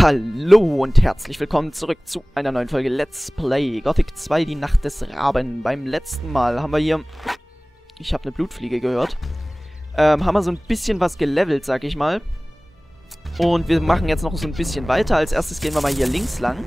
Hallo und herzlich willkommen zurück zu einer neuen Folge Let's Play Gothic 2, die Nacht des Raben. Beim letzten Mal haben wir hier... Ich habe eine Blutfliege gehört. Ähm, haben wir so ein bisschen was gelevelt, sag ich mal. Und wir machen jetzt noch so ein bisschen weiter. Als erstes gehen wir mal hier links lang.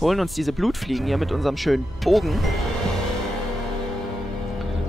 Holen uns diese Blutfliegen hier mit unserem schönen Bogen.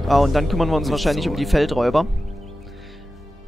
Ah, und dann kümmern wir uns wahrscheinlich um die Feldräuber.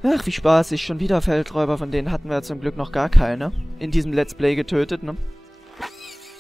Ach, wie spaßig. Schon wieder Feldräuber, von denen hatten wir ja zum Glück noch gar keine. In diesem Let's Play getötet, ne?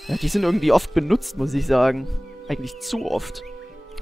Ja, die sind irgendwie oft benutzt, muss ich sagen. Eigentlich zu oft.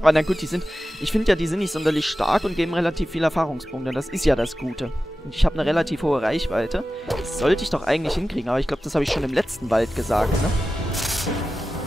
Aber na gut, die sind... Ich finde ja, die sind nicht sonderlich stark und geben relativ viele Erfahrungspunkte. Das ist ja das Gute. Und ich habe eine relativ hohe Reichweite. Das sollte ich doch eigentlich hinkriegen. Aber ich glaube, das habe ich schon im letzten Wald gesagt, ne?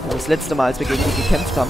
Also das letzte Mal, als wir gegen die gekämpft haben.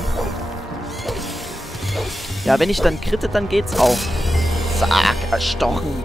Ja, wenn ich dann kritte, dann geht's auch. Zack, erstochen.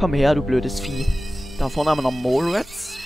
Komm her, du blödes Vieh. Da vorne haben wir noch Molrats.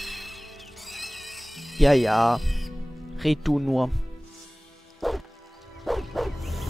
Ja, ja. Red du nur.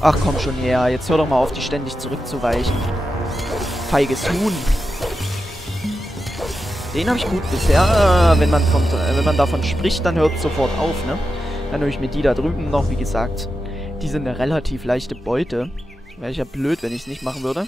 Ach, komm schon her. Jetzt hör doch mal auf, die ständig zurückzuweichen. Feiges Huhn. Den habe ich gut bisher. Äh, wenn, man von, äh, wenn man davon spricht, dann hört es sofort auf, ne? Dann höre ich mir die da drüben noch, wie gesagt. Die sind eine relativ leichte Beute. Wäre ich ja blöd, wenn ich es nicht machen würde.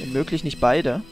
Wenn möglich nicht beide.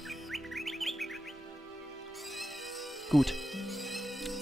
Gut.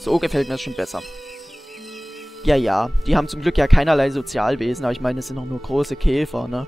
So gefällt mir das schon besser. Ja, ja. Die haben zum Glück ja keinerlei Sozialwesen, aber ich meine, es sind doch nur große Käfer, ne?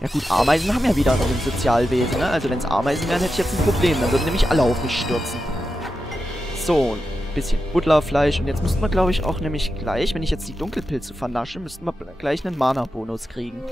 Ja gut, Ameisen haben ja wieder ein Sozialwesen, ne? Also wenn es Ameisen wären, hätte ich jetzt ein Problem. Dann würden nämlich alle auf mich stürzen. So, bisschen Butlerfleisch. Und jetzt müssten wir, glaube ich, auch nämlich gleich, wenn ich jetzt die Dunkelpilze vernasche, müssten wir gleich einen Mana-Bonus kriegen.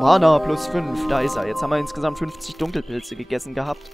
Mana plus 5, da ist er. Jetzt haben wir insgesamt 50 Dunkelpilze gegessen gehabt.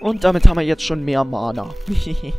Und damit haben wir jetzt schon mehr Mana.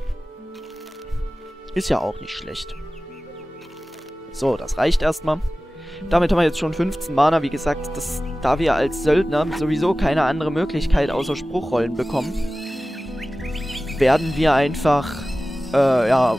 ist ja auch nicht schlecht. So, das reicht erstmal. Damit haben wir jetzt schon 15 Mana. Wie gesagt, das, da wir als Söldner sowieso keine andere Möglichkeit außer Spruchrollen bekommen, werden wir einfach äh, ja,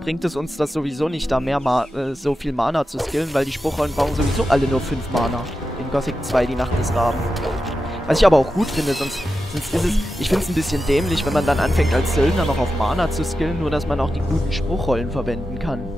bringt es uns das sowieso nicht, da mehr Ma äh, so viel Mana zu skillen, weil die Spruchrollen brauchen sowieso alle nur 5 Mana. In Gothic 2, die Nacht des Raben. Was ich aber auch gut finde, sonst, sonst ist es... Ich finde es ein bisschen dämlich, wenn man dann anfängt als Söldner noch auf Mana zu skillen, nur dass man auch die guten Spruchrollen verwenden kann.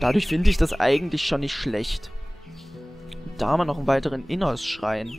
Dadurch finde ich das eigentlich schon nicht schlecht. da haben wir noch einen weiteren Innersschrein.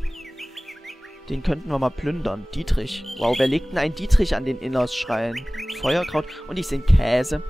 Den könnten wir mal plündern. Dietrich. Wow, wer legt denn einen Dietrich an den Innersschrein? Feuerkraut. Und ich sehe Käse.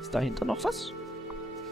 Ist dahinter noch was?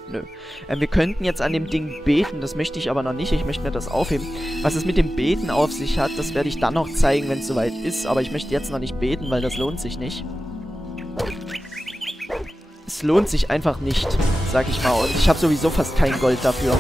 Nö. Ähm, wir könnten jetzt an dem Ding beten. Das möchte ich aber noch nicht. Ich möchte mir das aufheben. Was es mit dem Beten auf sich hat, das werde ich dann noch zeigen, wenn es soweit ist. Aber ich möchte jetzt noch nicht beten, weil das lohnt sich nicht. Es lohnt sich einfach nicht, sag ich mal. Und ich habe sowieso fast kein Gold dafür.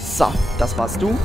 So, das warst du.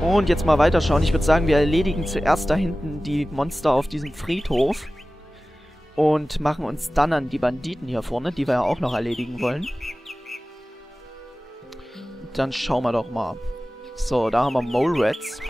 Und jetzt mal weiterschauen. Ich würde sagen, wir erledigen zuerst da hinten die Monster auf diesem Friedhof. Und machen uns dann an die Banditen hier vorne, die wir ja auch noch erledigen wollen. Dann schauen wir doch mal. So, da haben wir Mole Rats.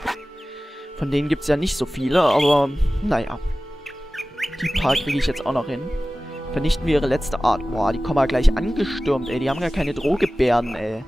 Von denen gibt es ja nicht so viele, aber naja. Die paar kriege ich jetzt auch noch hin. Vernichten wir ihre letzte Art. Boah, die kommen ja gleich angestürmt, ey. Die haben gar keine Drohgebärden, ey.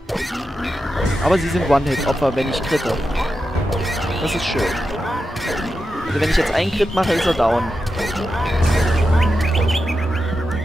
Aber sie sind One-Hit-Opfer, wenn ich kritte. Das ist schön. Also wenn ich jetzt einen Crit mache, ist er down.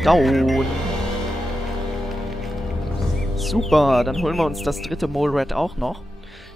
Down. Super, dann holen wir uns das dritte Mole Rat auch noch.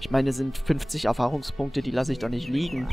Ich meine, sind 50 Erfahrungspunkte, die lasse ich doch nicht liegen.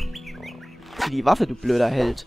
Die Waffe, du blöder Held.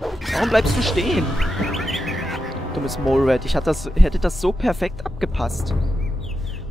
Warum bleibst du stehen? Dummes Mole Rat. Ich das, hätte das so perfekt abgepasst.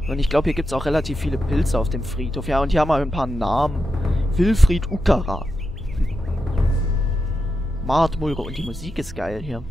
Und ich glaube, hier gibt es auch relativ viele Pilze auf dem Friedhof. Ja, und hier haben wir ein paar Namen. Wilfried Ukara. Mart Mulre. Und die Musik ist geil hier.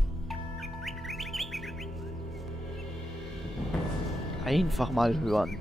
Einfach mal hören.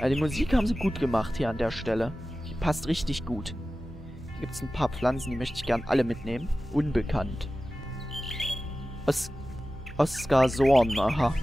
Ja, die Musik haben sie gut gemacht hier an der Stelle. Die passt richtig gut. Gibt es ein paar Pflanzen, die möchte ich gern alle mitnehmen. Unbekannt. Os Oscar Sorn, aha.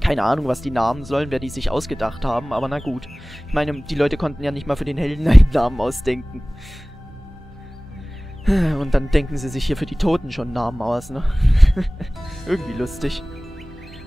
Keine Ahnung, was die Namen sollen, wer die sich ausgedacht haben, aber na gut. Ich meine, die Leute konnten ja nicht mal für den Helden einen Namen ausdenken. Und dann denken sie sich hier für die Toten schon Namen aus, ne? Irgendwie lustig.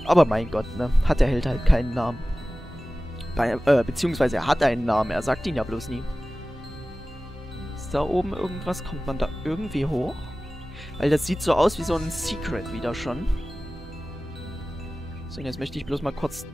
Aber mein Gott, ne? Hat der Held halt keinen Namen. Bei, äh, beziehungsweise er hat einen Namen, er sagt ihn ja bloß nie. Da oben irgendwas? Kommt man da irgendwie hoch? Weil das sieht so aus wie so ein Secret wieder schon. So, jetzt möchte ich bloß mal kurz...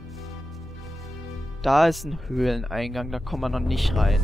Da ist ein Höhleneingang, da kommen wir noch nicht rein.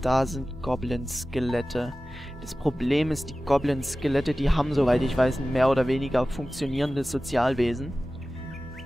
Da sind Goblin-Skelette. Das Problem ist, die Goblin-Skelette, die haben, soweit ich weiß, ein mehr oder weniger funktionierendes Sozialwesen.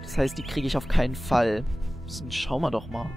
Das heißt, die kriege ich auf keinen Fall. Schauen wir doch mal.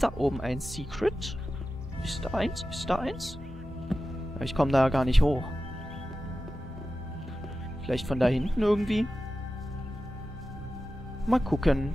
Da oben ein Secret? Ist da eins? Ist da eins? ich komme da gar nicht hoch. Vielleicht von da hinten irgendwie? Mal gucken.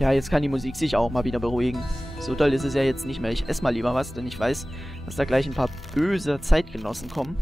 Ja, jetzt kann die Musik sich auch mal wieder beruhigen. So toll ist es ja jetzt nicht mehr. Ich esse mal lieber was, denn ich weiß, dass da gleich ein paar böse Zeitgenossen kommen.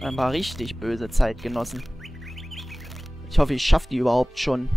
Ein paar richtig böse Zeitgenossen. Ich hoffe, ich schaffe die überhaupt schon.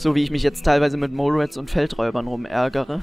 So wie ich mich jetzt teilweise mit Molrats und Feldräubern rumärgere.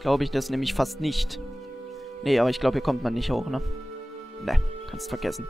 Glaube ich das nämlich fast nicht. Nee, aber ich glaube, hier kommt man nicht hoch, ne? Ne, kannst vergessen.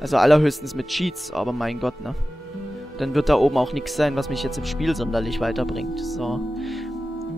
Also allerhöchstens mit Cheats, aber mein Gott, ne? Dann wird da oben auch nichts sein, was mich jetzt im Spiel sonderlich weiterbringt. So.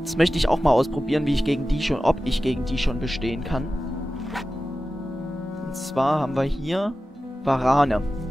Das möchte ich auch mal ausprobieren, wie ich gegen die schon, ob ich gegen die schon bestehen kann. Und zwar haben wir hier Varane.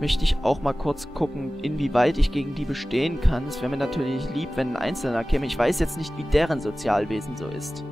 Möchte ich auch mal kurz gucken, inwieweit ich gegen die bestehen kann. Es wäre mir natürlich lieb, wenn ein Einzelner käme. Ich weiß jetzt nicht, wie deren Sozialwesen so ist.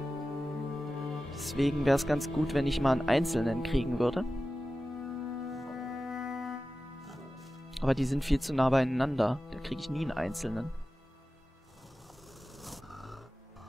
Deswegen wäre es ganz gut, wenn ich mal einen Einzelnen kriegen würde. Aber die sind viel zu nah beieinander. Da kriege ich nie einen Einzelnen.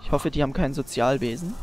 Ich hoffe, die haben kein Sozialwesen.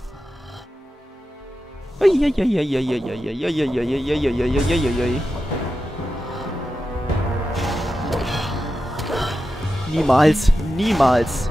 Niemals. Niemals.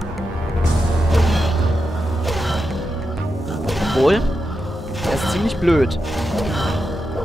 Obwohl, er ist ziemlich blöd.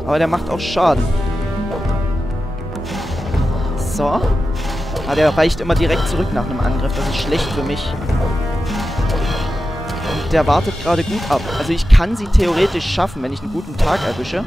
Aber der macht auch Schaden. So. Ah, der weicht immer direkt zurück nach einem Angriff. Das ist schlecht für mich. Und der wartet gerade gut ab. Also ich kann sie theoretisch schaffen, wenn ich einen guten Tag erwische. Und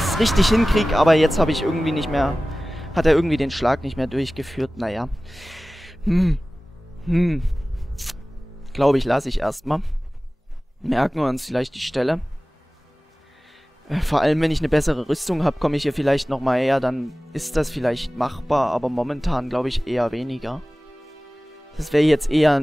es richtig hinkriege, aber jetzt habe ich irgendwie nicht mehr... Hat er irgendwie den Schlag nicht mehr durchgeführt. Naja. Hm. Hm. Glaube ich, lasse ich erstmal. Merken wir uns vielleicht die Stelle. Äh, vor allem, wenn ich eine bessere Rüstung habe, komme ich hier vielleicht nochmal her, dann ist das vielleicht machbar, aber momentan glaube ich eher weniger. Das wäre jetzt eher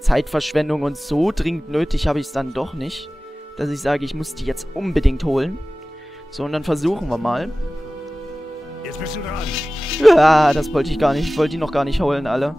Zeitverschwendung und so dringend nötig habe ich es dann doch nicht, dass ich sage, ich muss die jetzt unbedingt holen. So, und dann versuchen wir mal. Jetzt bist du dran. Ja, das wollte ich gar nicht. Ich wollte die noch gar nicht holen, alle.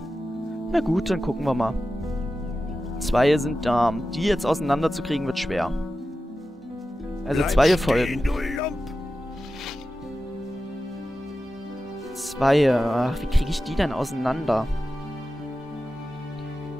Na gut, dann gucken wir mal. Zwei sind da. Die jetzt auseinanderzukriegen wird schwer. Also zwei Folgen. Zwei. Ach, wie kriege ich die denn auseinander?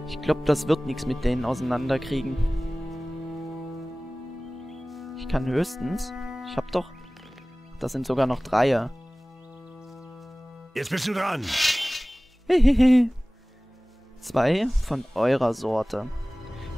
Ich glaube, das wird nichts mit denen auseinanderkriegen. Ich kann höchstens... Ich hab doch... Das sind sogar noch drei. Jetzt bist du dran. Hehehe. Zwei von eurer Sorte.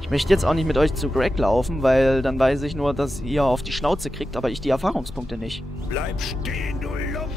Ich möchte jetzt auch nicht mit euch zu Greg laufen, weil dann weiß ich nur, dass ihr auf die Schnauze kriegt, aber ich die Erfahrungspunkte nicht. Bleib stehen, du Lump!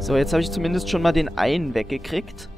So, jetzt habe ich zumindest schon mal den einen weggekriegt.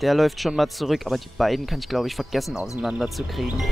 Der läuft schon mal zurück, aber die beiden kann ich, glaube ich, vergessen auseinanderzukriegen.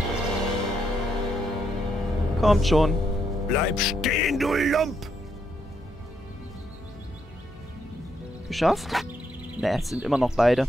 Kommt schon. Bleib stehen, du Lump! Geschafft? Ne, es sind immer noch beide.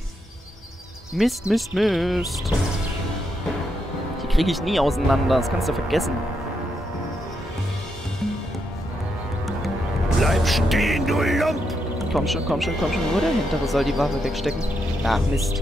Mist, Mist, Mist. Die kriege ich nie auseinander. Das kannst du vergessen. Bleib stehen, du Lump! Komm schon, komm schon, komm schon. Nur der Hintere soll die Waffe wegstecken. Ach, Mist.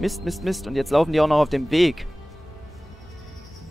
Mist, Mist, Mist. Und jetzt laufen die auch noch auf dem Weg.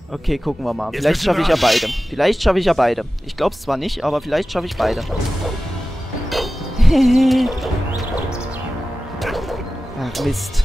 Okay, gucken wir mal. Vielleicht schaffe ich ja beide. Vielleicht schaffe ich ja beide. Ich glaube es zwar nicht, aber vielleicht schaffe ich beide. Ach, Mist.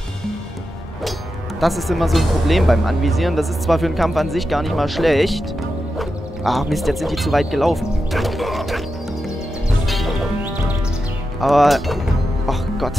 Das ist immer so ein Problem beim Anvisieren. Das ist zwar für einen Kampf an sich gar nicht mal schlecht. Ach, Mist, jetzt sind die zu weit gelaufen. Aber... Ach Gott.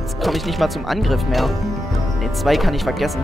Jetzt komme ich nicht mal zum Angriff mehr. Ne, zwei kann ich vergessen.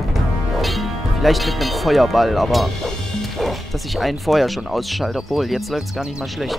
Vielleicht mit einem Feuerball, aber dass ich einen vorher schon ausschalte. Obwohl, jetzt läuft es gar nicht mal schlecht.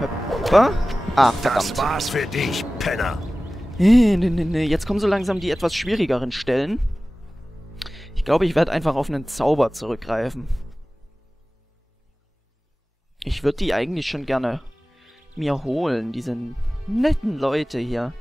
Hoppa. Ach, verdammt. Das war's für dich, Penner. Nee, nee, nee. Jetzt kommen so langsam die etwas schwierigeren Stellen. Ich glaube, ich werde einfach auf einen Zauber zurückgreifen. Ich würde die eigentlich schon gerne mir holen, diese netten Leute hier.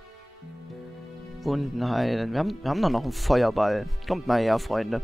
Wunden heilen. Wir haben, wir haben doch noch einen Feuerball. Kommt mal her, Freunde.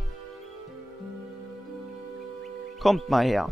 Kommt mal her.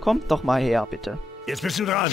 Kommt doch mal her, bitte. Jetzt bist du dran.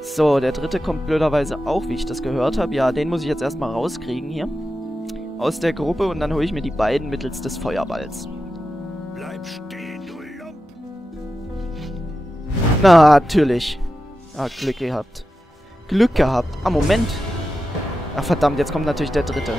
So, der dritte kommt blöderweise auch, wie ich das gehört habe. Ja, den muss ich jetzt erstmal rauskriegen hier. Aus der Gruppe und dann hole ich mir die beiden mittels des Feuerballs. Bleib stehen, du Lump. Na, natürlich. Ah, Glück gehabt. Glück gehabt. Ah, Moment. Ach, verdammt, jetzt kommt natürlich der dritte.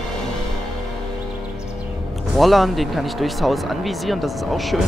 Rollern, den kann ich durchs Haus anvisieren, das ist auch schön.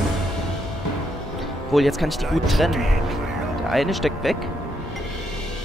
Obwohl, jetzt kann ich die gut trennen. Der eine steckt weg.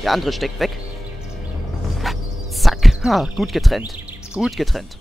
Der andere steckt weg. Zack. Ha, gut getrennt. Gut getrennt.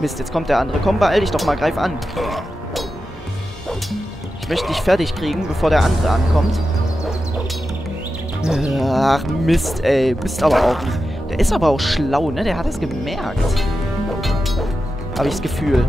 Mist, jetzt kommt der andere. Komm, beeil dich doch mal, greif an. Möchte dich fertig kriegen, bevor der andere ankommt. Ach, Mist, ey. Bist aber auch... Der ist aber auch schlau, ne? Der hat das gemerkt. Habe ich das Gefühl.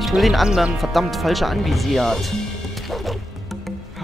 Ich will den anderen verdammt falscher anvisiert.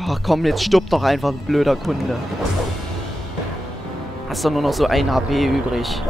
Ach komm, jetzt stirb doch einfach, blöder Kunde. Hast doch nur noch so ein HP übrig.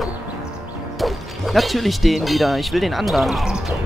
Natürlich den wieder. Ich will den anderen.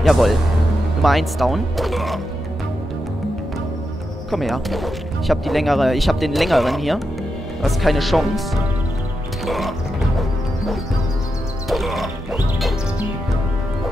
Jawohl. Nummer 1 down. Komm her. Ich habe die längere, ich habe den längeren hier. Du hast keine Chance.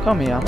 Komm her.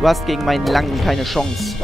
Du hast gegen meinen langen keine Chance.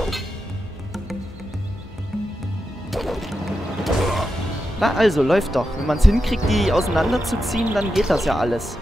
Na also, läuft doch. Wenn man es hinkriegt, die auseinanderzuziehen, dann geht das ja alles.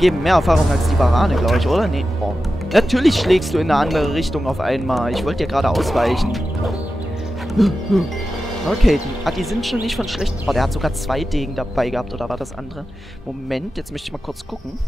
Geben mehr Erfahrung als die Barane, glaube ich, oder? Nee. Oh. Natürlich schlägst du in eine andere Richtung auf einmal. Ich wollte dir gerade ausweichen. Okay, die, ah, die sind schon nicht von schlecht. Oh, der hat sogar zwei Degen dabei gehabt, oder war das andere? Moment, jetzt möchte ich mal kurz gucken.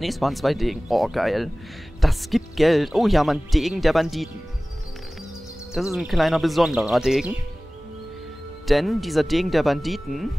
Ne, es waren zwei Degen. Oh, geil. Das gibt Geld. Oh, hier haben wir einen Degen der Banditen. Das ist ein kleiner besonderer Degen. Denn dieser Degen der Banditen,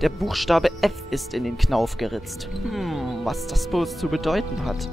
der Buchstabe F ist in den Knauf geritzt. Hm, was das bloß zu bedeuten hat.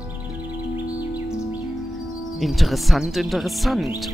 Interessant, interessant.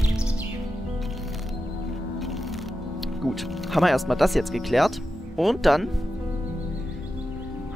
Gut, haben wir erstmal das jetzt geklärt. Und dann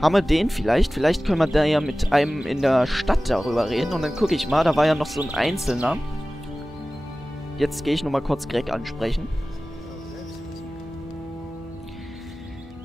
haben wir den vielleicht. Vielleicht können wir da ja mit einem in der Stadt darüber reden. Und dann gucke ich mal, da war ja noch so ein Einzelner. Jetzt gehe ich nochmal kurz Greg ansprechen.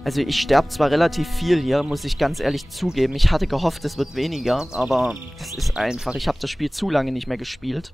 Also ich sterbe zwar relativ viel hier, muss ich ganz ehrlich zugeben. Ich hatte gehofft, es wird weniger, aber das ist einfach. Ich habe das Spiel zu lange nicht mehr gespielt.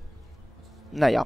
Naja.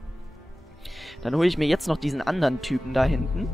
Dann hole ich mir jetzt noch diesen anderen Typen da hinten.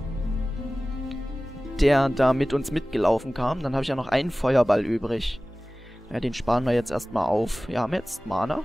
Der da mit uns mitgelaufen kam. Dann habe ich ja noch einen Feuerball übrig. Ja, den sparen wir jetzt erstmal auf. Ja, haben wir jetzt Mana?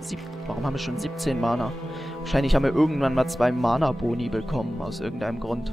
Sieb Warum haben wir schon 17 Mana? Wahrscheinlich haben wir irgendwann mal zwei Mana-Boni bekommen, aus irgendeinem Grund.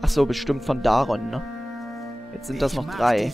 Ach so, bestimmt von Daron, ne? Jetzt sind das noch drei.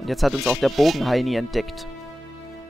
Und jetzt hat uns auch der Bogenheini entdeckt.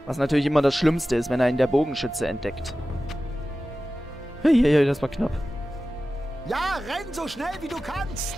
Was natürlich immer das Schlimmste ist, wenn er ihn der Bogenschütze entdeckt. Hey, hey, hey, das war knapp. Ja, renn so schnell wie du kannst!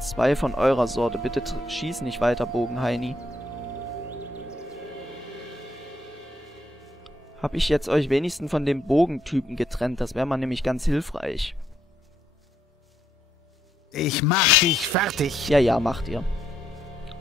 Zwei von eurer Sorte. Bitte schieß nicht weiter, Bogenheini. Hab ich jetzt euch wenigstens von dem Bogentypen getrennt. Das wäre mal nämlich ganz hilfreich. Ich mach dich fertig. Ja, ja, macht ihr.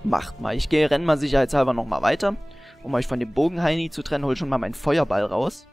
Macht mal. Ich gehe renn mal sicherheitshalber nochmal weiter. Um euch von dem Bogenheini zu trennen, hol schon mal meinen Feuerball raus.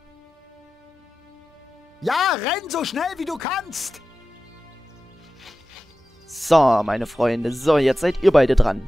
Ja, renn so schnell wie du kannst! So, meine Freunde. So, jetzt seid ihr beide dran.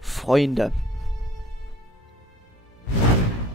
Freunde.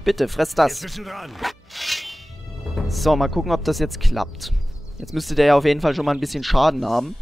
Bitte, fress das. Jetzt bist du dran. So, mal gucken, ob das jetzt klappt. Jetzt müsste der ja auf jeden Fall schon mal ein bisschen Schaden haben.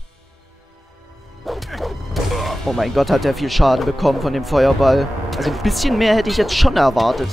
Oh mein Gott, hat der viel Schaden bekommen von dem Feuerball. Also ein bisschen mehr hätte ich jetzt schon erwartet.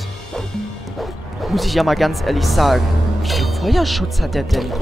Muss ich ja mal ganz ehrlich sagen. Wie viel Feuerschutz hat der denn?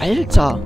Alter.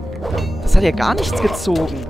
Das hat ja gar nichts gezogen.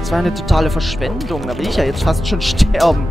Das war eine totale Verschwendung. Da will ich ja jetzt fast schon sterben.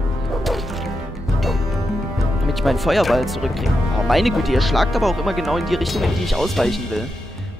Damit ich meinen Feuerball zurückkriege. Oh, meine Güte, ihr schlagt aber auch immer genau in die Richtung, in die ich ausweichen will.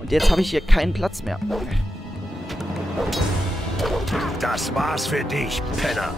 Und jetzt habe ich hier keinen Platz mehr. Das war's für dich, Penner.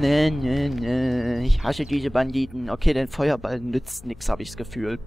Nee, nee, nee. Ich hasse diese Banditen. Okay, der Feuerball nützt nix, habe ich das Gefühl.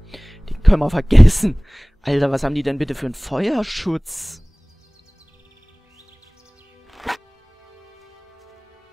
Den können wir vergessen. Alter, was haben die denn bitte für einen Feuerschutz?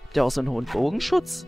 Habt ihr auch so einen hohen Bogenschutz?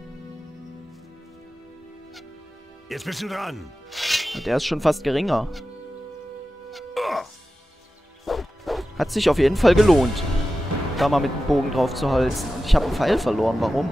Jetzt bist du dran. Der ist schon fast geringer. Hat sich auf jeden Fall gelohnt, da mal mit dem Bogen drauf zu halten. Und ich habe einen Pfeil verloren. Warum?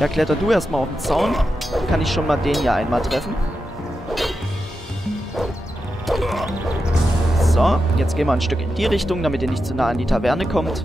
Ja, kletter du erstmal auf den Zaun. Dann kann ich schon mal den hier einmal treffen. So, jetzt gehen wir ein Stück in die Richtung, damit ihr nicht zu nah an die Taverne kommt.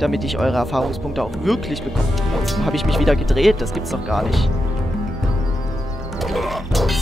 Damit ich eure Erfahrungspunkte auch wirklich bekomme. Habe ich mich wieder gedreht, das gibt's doch gar nicht.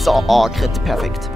So, oh, Crit, perfekt.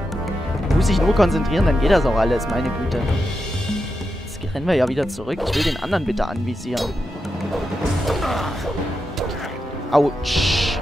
Muss ich nur konzentrieren, dann geht das auch alles, meine Güte. Jetzt rennen wir ja wieder zurück. Ich will den anderen bitte anvisieren. Autsch.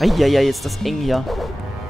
Eieiei, ist das eng hier.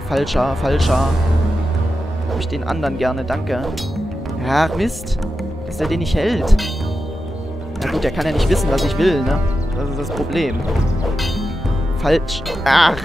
Falscher, falscher. Hab ich den anderen gerne, danke. Ja, Mist. Dass der den nicht hält. Na gut, der kann ja nicht wissen, was ich will, ne? Das ist das Problem. Falsch. Ach.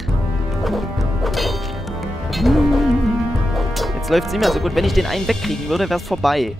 Jetzt läuft es nicht mehr so gut. Wenn ich den einen wegkriegen würde, wäre es vorbei.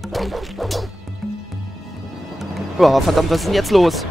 Oh, verdammt, was ist denn jetzt los?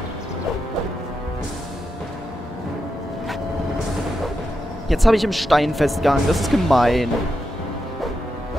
Jetzt habe ich im Stein festgehangen. Das ist gemein.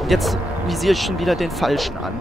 Und jetzt visiere ich schon wieder den Falschen an.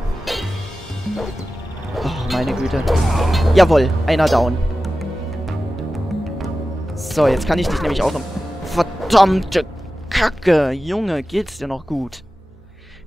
Oh, meine Güte. Jawohl, einer down. So, jetzt kann ich dich nämlich auch noch... Verdammte Kacke! Junge, geht's dir noch gut?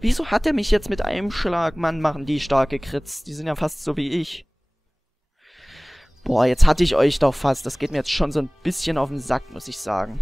Wieso hat er mich jetzt mit einem Schlag? Mann, machen die starke Crits. Die sind ja fast so wie ich. Boah, jetzt hatte ich euch doch fast. Das geht mir jetzt schon so ein bisschen auf den Sack, muss ich sagen.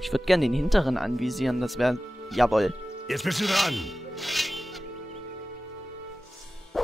Ich würde gerne den hinteren anvisieren, das wäre... Jawohl. Jetzt bist du dran.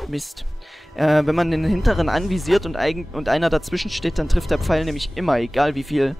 Mist. Äh, wenn man den hinteren anvisiert und, eigen und einer dazwischen steht, dann trifft der Pfeil nämlich immer, egal wie viel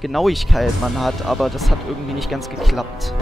Genauigkeit man hat. Aber das hat irgendwie nicht ganz geklappt.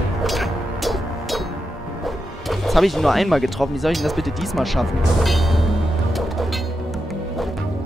Jetzt habe ich ihn nur einmal getroffen. Wie soll ich denn das bitte diesmal schaffen?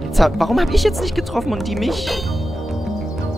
Jetzt hab, warum habe ich jetzt nicht getroffen und die mich?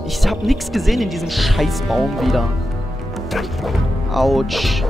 Ich habe nichts gesehen in diesem Scheißbaum wieder. Autsch.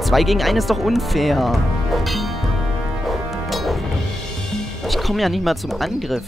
Zwei gegen einen ist doch unfair. Ich komme ja nicht mal zum Angriff.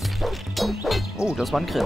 Oh, das war ein Crit.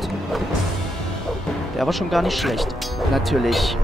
Der war schon gar nicht schlecht. Natürlich.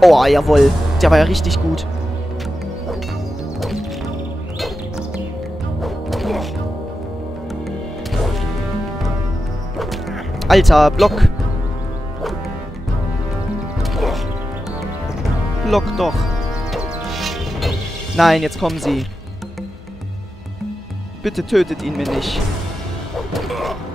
Oh, jawohl. Der war ja richtig gut. Alter, Block. Block doch. Nein, jetzt kommen sie. Bitte tötet ihn mir nicht.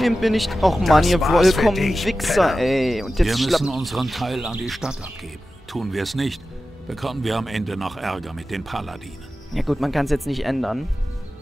Nehmt mir nicht... Och Mann, ihr vollkommen Wichser, ey. Und jetzt wir müssen unseren Teil an die Stadt abgeben. Tun wir es nicht, bekommen wir am Ende noch Ärger mit den Paladinen. Ja gut, man kann es jetzt nicht ändern.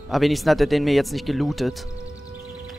Aber wenigstens hat er den mir jetzt nicht gelootet.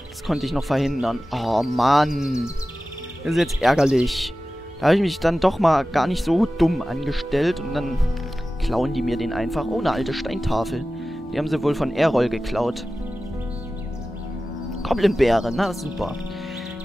Das konnte ich noch verhindern. Oh Mann. Das ist jetzt ärgerlich. Da habe ich mich dann doch mal gar nicht so dumm angestellt und dann klauen die mir den einfach. Oh, eine alte Steintafel. Die haben sie wohl von Errol geklaut. Goblinbeere, na super.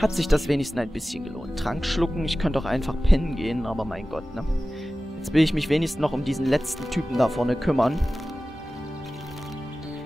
Hat sich das wenigstens ein bisschen gelohnt. Trank schlucken, ich könnte auch einfach pennen gehen, aber mein Gott, ne. Jetzt will ich mich wenigstens noch um diesen letzten Typen da vorne kümmern.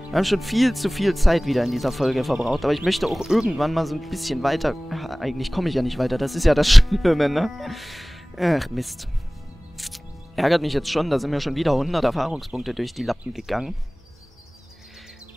Wir haben schon viel zu viel Zeit wieder in dieser Folge verbraucht, aber ich möchte auch irgendwann mal so ein bisschen weiter... Eigentlich komme ich ja nicht weiter, das ist ja das Schlimme, ne? Ach, Mist. Ärgert mich jetzt schon, da sind mir schon wieder 100 Erfahrungspunkte durch die Lappen gegangen.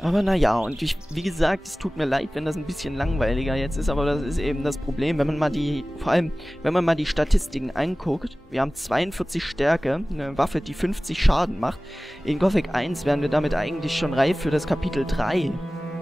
Aber naja, und ich, wie gesagt, es tut mir leid, wenn das ein bisschen langweiliger jetzt ist, aber das ist eben das Problem, wenn man mal die, vor allem, wenn man mal die Statistiken anguckt, wir haben 42 Stärke, eine Waffe, die 50 Schaden macht. In Gothic 1 wären wir damit eigentlich schon reif für das Kapitel 3.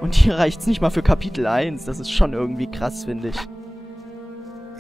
Und hier reicht's nicht mal für Kapitel 1, das ist schon irgendwie krass, finde ich.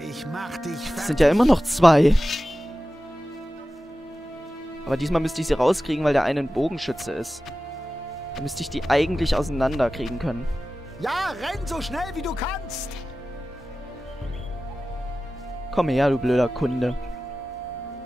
Ich mach dich fertig. Es sind ja immer noch zwei. Aber diesmal müsste ich sie rauskriegen, weil der eine ein Bogenschütze ist. Da müsste ich die eigentlich auseinanderkriegen können. Ja, renn so schnell wie du kannst. Komm her, du blöder Kunde.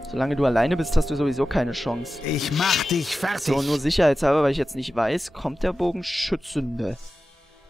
Solange du alleine bist, hast du sowieso keine Chance. Ich mach dich fertig. So, nur sicherheitshalber, weil ich jetzt nicht weiß, kommt der Bogenschützende.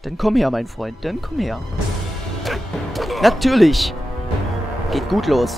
Dann komm her, mein Freund, dann komm her. Natürlich! Geht gut los.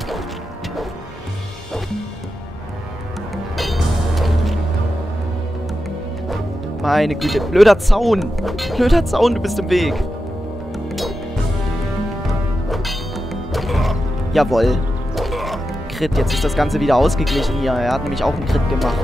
Meine Güte, blöder Zaun! Blöder Zaun, du bist im Weg. Jawoll. Crit, jetzt ist das Ganze wieder ausgeglichen hier. Er hat nämlich auch einen Crit gemacht.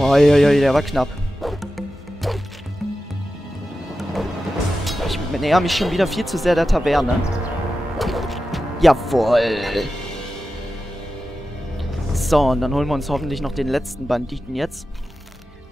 Uiuiui, der war knapp. Ich näher mich schon wieder viel zu sehr der Taverne. Jawoll. So, und dann holen wir uns hoffentlich noch den letzten Banditen jetzt.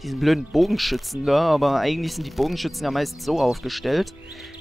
Diesen blöden Bogenschützen da, aber eigentlich sind die Bogenschützen ja meist so aufgestellt.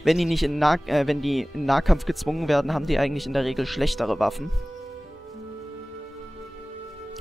Wenn die nicht in, nah äh, wenn die in Nahkampf gezwungen werden, haben die eigentlich in der Regel schlechtere Waffen.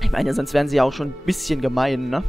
Ich meine, sonst wären sie ja auch schon ein bisschen gemein, ne?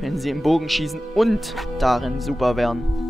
Wenn sie im Bogen schießen und darin super wären.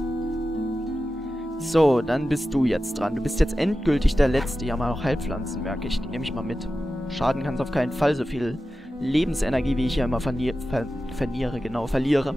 So, dann bist du jetzt dran. Du bist jetzt endgültig der Letzte. Ja, mal auch Heilpflanzen, merke ich. Die nehme ich mal mit. Schaden kann es auf keinen Fall so viel Lebensenergie, wie ich ja immer verlier ver verliere, genau, verliere.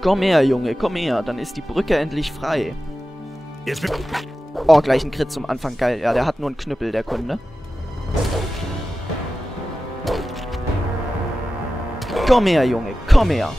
Komm her, Junge, komm her. Dann ist die Brücke endlich frei. Jetzt Oh, gleich ein Crit zum Anfang. Geil. Ja, der hat nur einen Knüppel, der Kunde. Komm her, Junge. Komm her.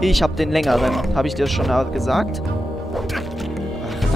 Ich hab den längeren. Habe ich dir schon gesagt?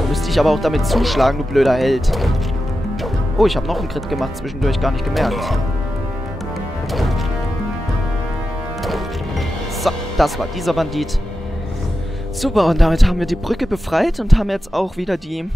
Müsste ich aber auch damit zuschlagen, du blöder Held. Oh, ich habe noch einen Crit gemacht zwischendurch, gar nicht gemerkt. So, das war dieser Bandit. Super, und damit haben wir die Brücke befreit und haben jetzt auch wieder die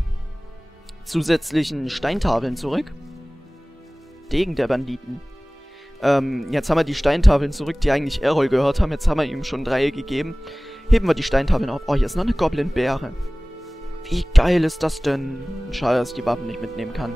zusätzlichen Steintafeln zurück. Degen der Banditen. Ähm, jetzt haben wir die Steintafeln zurück, die eigentlich Errol gehört haben. Jetzt haben wir ihm schon drei gegeben. Heben wir die Steintafeln auf. Oh, hier ist noch eine Goblin-Bäre. Wie geil ist das denn? Schade, dass ich die Waffen nicht mitnehmen kann.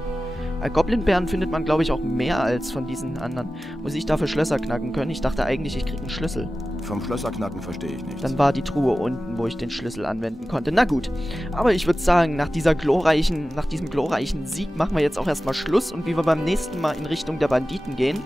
Äh, Goblin-Bären findet man, glaube ich, auch mehr als von diesen anderen. Muss ich dafür Schlösser knacken können? Ich dachte eigentlich, ich kriege einen Schlüssel. Vom Schlösserknacken verstehe ich nichts. Dann war die Truhe unten, wo ich den Schlüssel anwenden konnte. Na gut. Aber ich würde sagen, nach dieser glorreichen, nach diesem glorreichen Sieg machen wir jetzt auch erstmal Schluss und wie wir beim nächsten Mal in Richtung der Banditen gehen.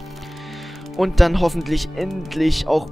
Und dann hoffentlich endlich auch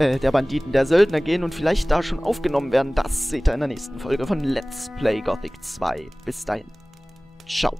äh, der Banditen der Söldner gehen und vielleicht da schon aufgenommen werden. Das seht ihr in der nächsten Folge von Let's Play Gothic 2. Bis dahin. Ciao.